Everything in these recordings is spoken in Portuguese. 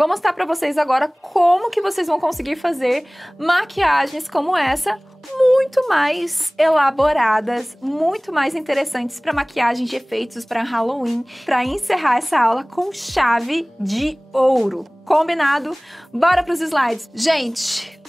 Vou mostrar para vocês agora como que vocês vão conseguir fazer maquiagens como essa muito mais elaboradas, muito mais interessantes para maquiagem de efeitos para Halloween, para encerrar essa aula com chave de ouro. Combinado? Bora para os slides. Gente,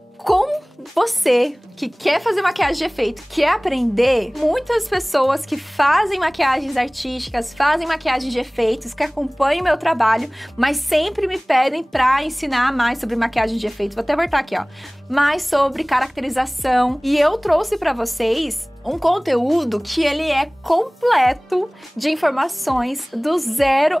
com você que quer fazer maquiagem de efeito, quer aprender, muitas pessoas que fazem maquiagens artísticas, fazem maquiagem de efeitos, que acompanham o meu trabalho, mas sempre me pedem para ensinar mais sobre maquiagem de efeitos. Vou até voltar aqui, ó. Mais sobre caracterização. E eu trouxe para vocês um conteúdo que ele é completo de informações do zero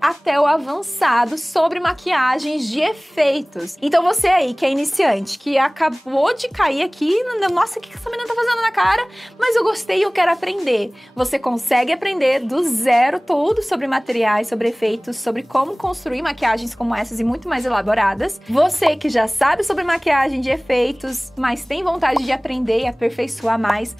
até o avançado sobre maquiagens de efeitos. Então você aí que é iniciante, que acabou de cair aqui, nossa, o que essa menina tá fazendo na cara? Mas eu gostei e eu quero aprender. Você consegue aprender do zero tudo sobre materiais, sobre efeitos, sobre como construir maquiagens como essas e muito mais elaboradas. Você que já sabe sobre maquiagem de efeitos, mas tem vontade de aprender e aperfeiçoar mais,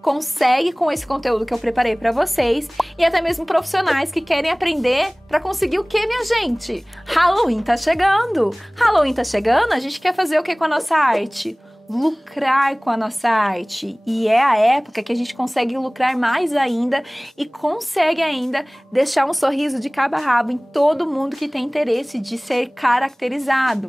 consegue segue com esse conteúdo que eu preparei para vocês e até mesmo profissionais que querem aprender para conseguir o que, minha gente? Halloween tá chegando. Halloween tá chegando, a gente quer fazer o que com a nossa arte? Lucrar com a nossa arte. E é a época que a gente consegue lucrar mais ainda e consegue ainda deixar um sorriso de cabo a rabo em todo mundo que tem interesse de ser caracterizado.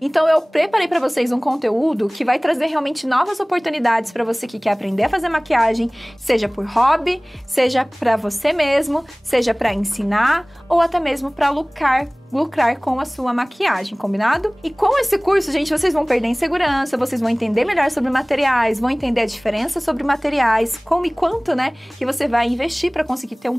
Então eu preparei para vocês um conteúdo que vai trazer realmente novas oportunidades para você que quer aprender a fazer maquiagem, seja por hobby, seja para você mesmo, seja para ensinar ou até mesmo para lucrar lucrar com a sua maquiagem, combinado? E com esse curso, gente, vocês vão perder em segurança, vocês vão entender melhor sobre materiais, vão entender a diferença sobre materiais, como e quanto, né, que você vai investir para conseguir ter um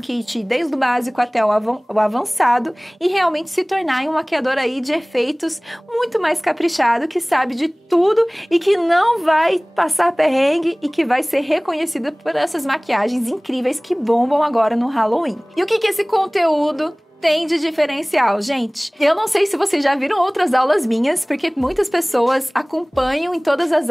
kit desde o básico até o, av o avançado e realmente se tornar um maquiador aí de efeitos muito mais caprichado, que sabe de tudo e que não vai passar perrengue e que vai ser reconhecido por essas maquiagens incríveis que bombam agora no Halloween. E o que que esse conteúdo tem de diferencial, gente? Eu não sei se vocês já viram outras aulas minhas, porque muitas pessoas acompanham em todas as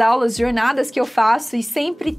aulas, jornadas que eu faço e sempre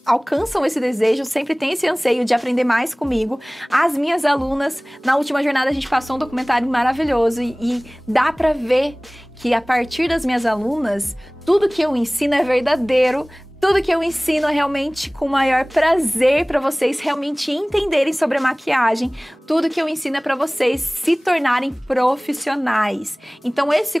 alcançam esse desejo, sempre tem esse anseio de aprender mais comigo. As minhas alunas, na última jornada a gente passou um documentário maravilhoso e, e dá para ver que a partir das minhas alunas, tudo que eu ensino é verdadeiro, tudo que eu ensino é realmente com o maior prazer para vocês realmente entenderem sobre a maquiagem. Tudo que eu ensino é para vocês se tornarem profissionais. Então esse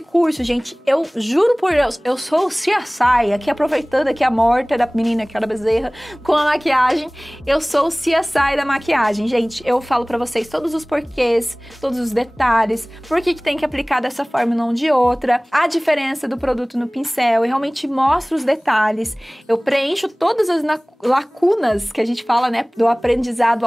curso, gente, eu juro por Deus, eu sou o CSI, aqui aproveitando aqui a morte da menina aqui da bezerra com a maquiagem, eu sou o CSI da maquiagem, gente. Eu falo para vocês todos os porquês, todos os detalhes, por que, que tem que aplicar dessa forma e não de outra, a diferença do produto no pincel, eu realmente mostro os detalhes. Eu preencho todas as lacunas que a gente fala, né, do aprendizado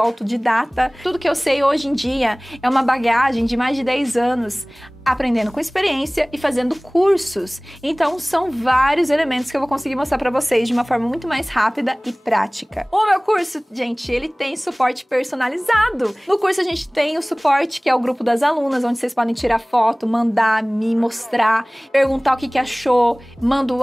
autodidata. Tudo que eu sei hoje em dia é uma bagagem de mais de 10 anos aprendendo com experiência e fazendo cursos. Então, são vários elementos que eu vou conseguir mostrar para vocês de uma forma muito mais rápida e prática. O meu curso, gente, ele tem suporte personalizado. No curso a gente tem o suporte que é o grupo das alunas, onde vocês podem tirar foto, mandar, me mostrar, perguntar o que, que achou, manda o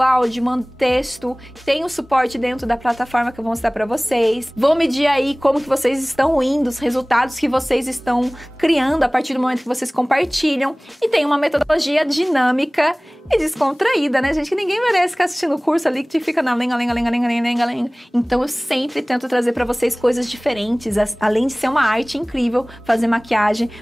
áudio, manda o texto. Tem o suporte dentro da plataforma que eu vou mostrar para vocês. Vou medir aí como que vocês estão indo, os resultados que vocês estão criando a partir do momento que vocês compartilham. E tem uma metodologia dinâmica e descontraída, né, gente? Que ninguém merece ficar assistindo o curso ali que fica na lenga, lenga, lenga, lenga, lenga, lenga. Então eu sempre tento trazer para vocês coisas diferentes, além de ser uma arte incrível fazer maquiagem,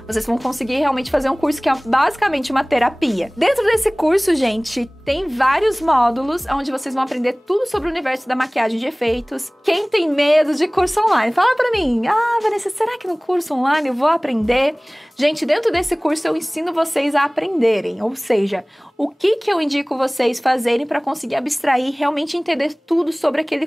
vocês vão conseguir realmente fazer um curso que é basicamente uma terapia. Dentro desse curso, gente, tem vários módulos onde vocês vão aprender tudo sobre o universo da maquiagem de efeitos. Quem tem medo de curso online, fala para mim: "Ah, Vanessa, será que no curso online vou aprender?" Gente, dentro desse curso eu ensino vocês a aprenderem, ou seja, o que que eu indico vocês fazerem para conseguir abstrair, realmente entender tudo sobre aquele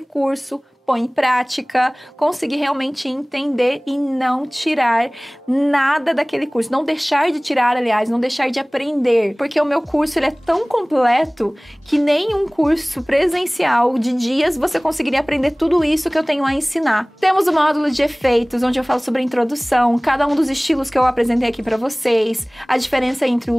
curso, põe em prática, conseguir realmente entender e não tirar nada daquele curso, não deixar de tirar, aliás, não deixar de aprender, porque o meu curso ele é tão completo que nem um curso presencial de dias você conseguiria aprender tudo isso que eu tenho a ensinar. Temos o módulo de efeitos, onde eu falo sobre a introdução, cada um dos estilos que eu apresentei aqui para vocês, a diferença entre o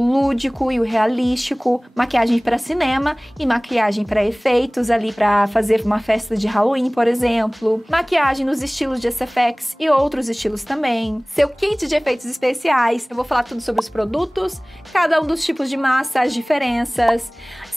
lúdico e o realístico, maquiagem para cinema e maquiagem para efeitos ali para fazer uma festa de Halloween, por exemplo exemplo, maquiagem nos estilos de SFX e outros estilos também, seu kit de efeitos especiais, eu vou falar tudo sobre os produtos, cada um dos tipos de massa, as diferenças,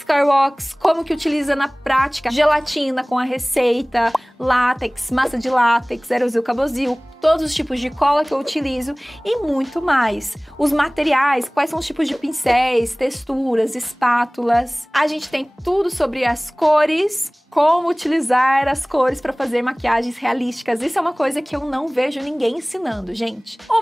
Skyrox, como que utiliza na prática gelatina com a receita, látex, massa de látex, aerosol cabosil, todos os tipos de cola que eu utilizo e muito mais. Os materiais, quais são os tipos de pincéis, texturas, espátulas. A gente tem tudo sobre as cores, como utilizar as cores para fazer maquiagens realísticas. Isso é uma coisa que eu não vejo ninguém ensinando, gente. O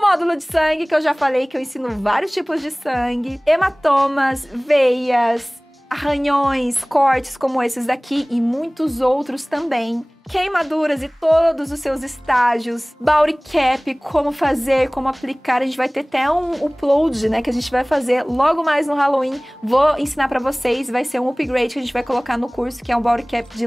módulo de sangue, que eu já falei que eu ensino vários tipos de sangue, hematomas, veias, arranhões, cortes como esses daqui e muitos outros também. Queimaduras e todos os seus estágios, body cap, como fazer, como aplicar. A gente vai ter até um upload, né, que a gente vai fazer logo mais no Halloween. Vou ensinar para vocês, vai ser um upgrade que a gente vai colocar no curso, que é um body cap de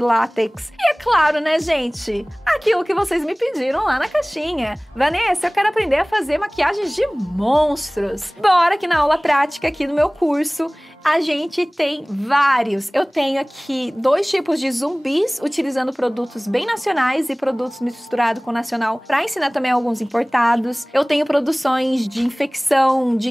látex. E é claro, né, gente, aquilo que vocês me pediram lá na caixinha. Vanessa, eu quero aprender a fazer maquiagens de monstros. Bora que na aula prática aqui no meu curso a gente tem vários. Eu tenho aqui dois tipos de zumbis, utilizando produtos bem nacionais e produtos misturados com nacional, para ensinar também alguns importados. Eu tenho produções de infecção, de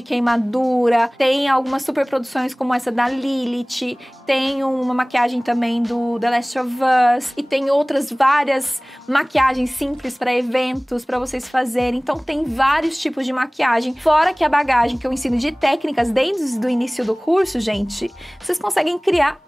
queimadura, tem algumas super produções como essa da Lilith, tem uma maquiagem também do The Last of Us e tem outras várias maquiagens simples para eventos para vocês fazerem. Então tem vários tipos de maquiagem, fora que a bagagem que eu ensino de técnicas desde o início do curso, gente, vocês conseguem criar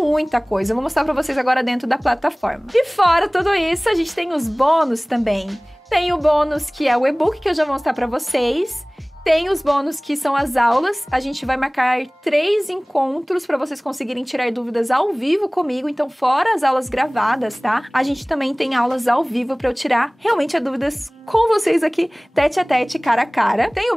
muita coisa. Eu vou mostrar para vocês agora dentro da plataforma. E fora tudo isso, a gente tem os bônus também. Tem o bônus que é o e-book que eu já vou mostrar para vocês. Tem os bônus que são as aulas. A gente vai marcar três encontros para vocês conseguirem tirar dúvidas ao vivo comigo. Então, fora as aulas gravadas, tá? A gente também tem aulas ao vivo para eu tirar realmente as dúvidas com vocês aqui, tete a tete, cara a cara. Tem o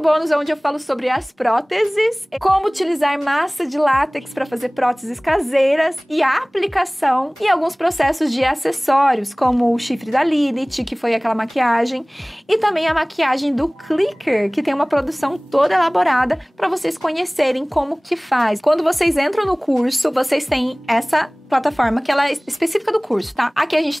bônus onde eu falo sobre as próteses, como utilizar massa de látex para fazer próteses caseiras e a aplicação e alguns processos de acessórios, como o chifre da Lilith, que foi aquela maquiagem, e também a maquiagem do Clicker, que tem uma produção toda elaborada para vocês conhecerem como que faz. Quando vocês entram no curso, vocês têm essa plataforma que ela é específica do curso, tá? Aqui a gente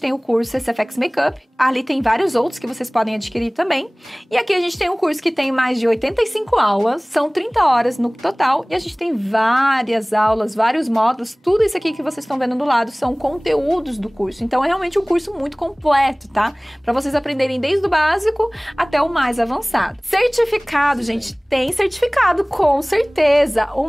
tem o curso SFX Makeup, ali tem vários outros que vocês podem adquirir também. E aqui a gente tem um curso que tem mais de 85 aulas, são 30 horas no total, e a gente tem várias aulas, vários módulos, tudo isso aqui que vocês estão vendo do lado são conteúdos do curso. Então é realmente um curso muito completo, tá? Para vocês aprenderem desde o básico até o mais avançado. Certificado, gente, tem certificado, com certeza. O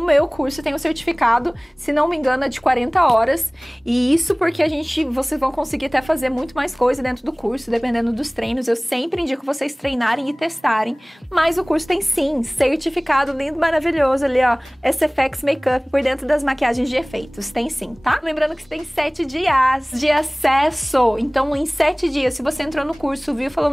meu curso tem um certificado, se não me engano, é de 40 horas e isso porque a gente, vocês vão conseguir até fazer muito mais coisa dentro do curso, dependendo dos treinos. Eu sempre indico vocês treinarem e testarem. Mas o curso tem sim certificado lindo, maravilhoso ali, ó. SFX Makeup por dentro das maquiagens de efeitos. Tem sim, tá? Lembrando que tem sete dias de acesso. Então, em sete dias, se você entrou no curso, viu, falou,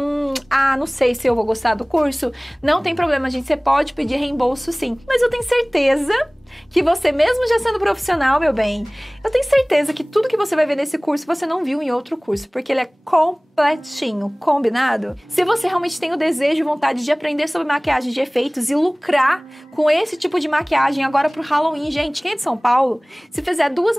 hum, ah, não sei se eu vou gostar do curso, não tem problema, gente. Você pode pedir reembolso sim. Mas eu tenho certeza que você, mesmo já sendo profissional, meu bem, eu tenho certeza que tudo que você vai ver nesse curso você não viu em outro curso, porque ele é completinho, combinado? Se você realmente tem o desejo e vontade de aprender sobre maquiagem de efeitos e lucrar com esse tipo de maquiagem agora pro Halloween, gente, quem é de São Paulo, se fizer duas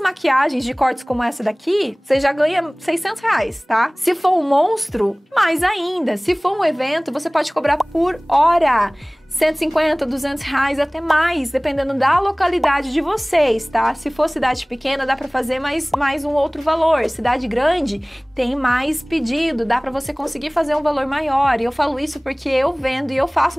maquiagens de cortes como essa daqui, você já ganha 600 reais, tá? Se for um monstro, mais ainda. Se for um evento, você pode cobrar por hora. 150, 200 reais, até mais, dependendo da localidade de vocês, tá? Se for cidade pequena, dá para fazer mais, mais um outro valor. Cidade grande, tem mais pedido, dá para você conseguir fazer um valor maior. E eu falo isso porque eu vendo e eu faço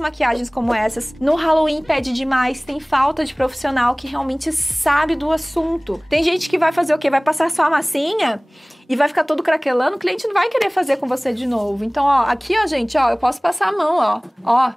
maquiagens como essas. No Halloween pede demais, tem falta de profissional que realmente sabe do assunto. Tem gente que vai fazer o quê? Vai passar só a massinha e vai ficar todo craquelando, o cliente não vai querer fazer com você de novo. Então, ó, aqui, ó, gente, ó, eu posso passar a mão, ó. Ó,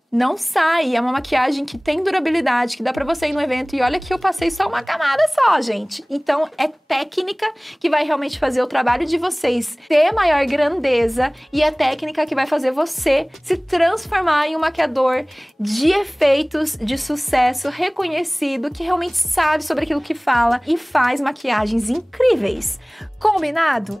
não sai. É uma maquiagem que tem durabilidade, que dá para você ir no evento. E olha que eu passei só uma camada só, gente. Então é técnica que vai realmente fazer o trabalho de vocês ter maior grandeza e é técnica que vai fazer você se transformar em um maquiador de efeitos de sucesso, reconhecido, que realmente sabe sobre aquilo que fala e faz maquiagens incríveis. Combinado?